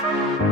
Bye.